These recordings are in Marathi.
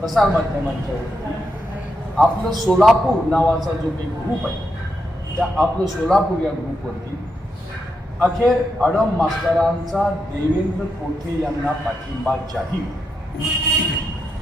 प्रसारमाध्यमांच्या वरती आपलं सोलापूर नावाचा जो काही ग्रुप आहे त्या आपलं सोलापूर या ग्रुपवरती अखेर अडम मास्तरांचा देवेंद्र कोठे यांना पाठिंबा जाहीर.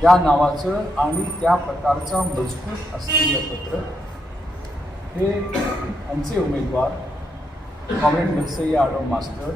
या नावाचं आणि त्या प्रकारचा मजबूत असलेलं पत्र हे आमचे उमेदवार कॉम्रेड नरसय्या आडम मास्तर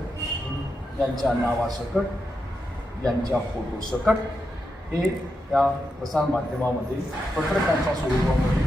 यांच्या नावासकट यांच्या फोटोसकट हे त्या प्रसारमाध्यमामध्ये पत्रकांच्या स्वरूपामध्ये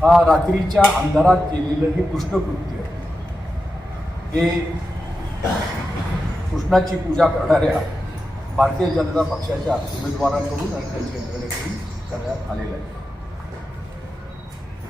हा रात्रीच्या अंधारात केलेलं हे कृष्णकृत्य हे कृष्णाची पूजा करणाऱ्या भारतीय जनता पक्षाच्या उमेदवारांकडून आणि त्यांच्या यंत्रणेकडून करण्यात आलेलं आहे.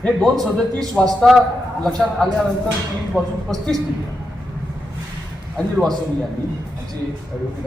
हे दोन सदतीस वाजता लक्षात आल्यानंतर तीन वाजून पस्तीस मिनिटं. अनिल वासवणी यांनी आमचे ॲडव्होकेट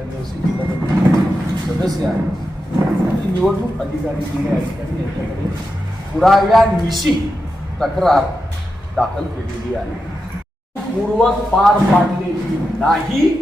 सदस्य आहेत. आणि निवडणूक अधिकारी निर्णय अधिकारी यांच्याकडे पुराव्यानिशी तक्रार दाखल केलेली आहे. पूर्वक पार पाडलेली नाही.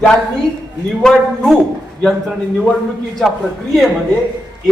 त्यांनी निवडणूक यंत्रणे निवडणुकीच्या प्रक्रियेमध्ये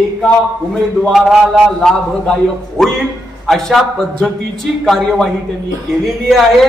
एका उमेदवाराला लाभदायक होईल अशा पद्धतीची कार्यवाही त्यांनी केलेली आहे.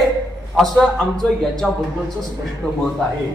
असं आमचं याच्याबद्दलचं स्पष्ट मत आहे.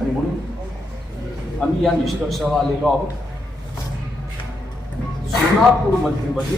आणि म्हणून आम्ही या निष्कर्षाला आलेलो आहोत. सोलापूर मध्यमध्ये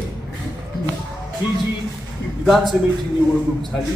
ही जी विधानसभेची निवडणूक झाली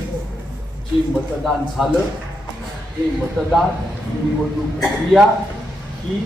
जे मतदान झालं हे मतदान निवडणूक प्रक्रिया ही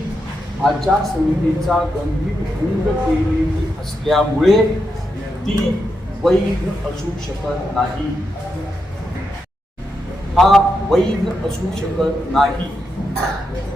आचारसंहितेचा गंभीर भंग केलेली असल्यामुळे ती वैध असू शकत नाही. हा वैध असू शकत नाही.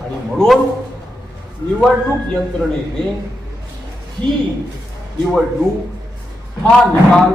आणि म्हणून निवडणूक यंत्रणेने ही निवडणूक हा निकाल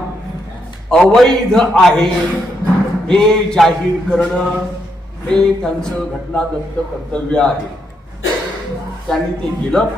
अवैध आहे हे जाहीर करणं हे त्यांचं घटनादत्त कर्तव्य आहे. त्यांनी ते केलं.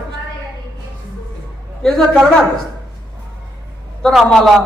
ते जर करणार नसतं तर आम्हाला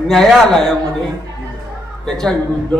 न्यायालयामध्ये त्याच्या विरुद्ध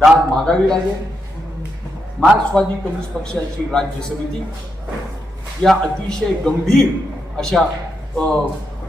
दाद मागावी लागेल. मार्क्सवादी कम्युनिस्ट पक्षाची राज्य समिती या अतिशय गंभीर अशा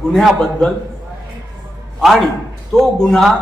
गुन्ह्याबद्दल आणि तो गुन्हा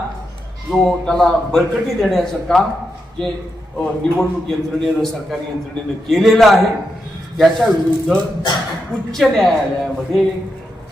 जो त्याला बळकटी देण्याचं काम जे निवडणूक यंत्रणेनं सरकारी यंत्रणेनं केलेलं आहे त्याच्या विरुद्ध उच्च न्यायालयामध्ये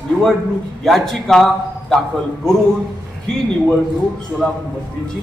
निवडणूक याचिका दाखल करून ही निवडणूक सोलापूरमध्येची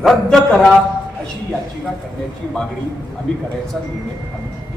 रद्द करा अशी याचिका करण्याची मागणी आम्ही करायचा निर्णय आम्ही